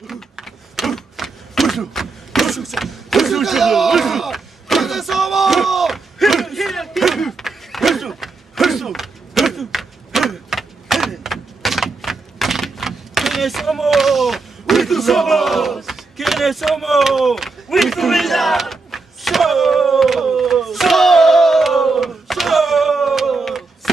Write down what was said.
¿Quiénes somos? ¿Quiénes somos? ¡Witu somos! ¿Quiénes somos? ¡Witu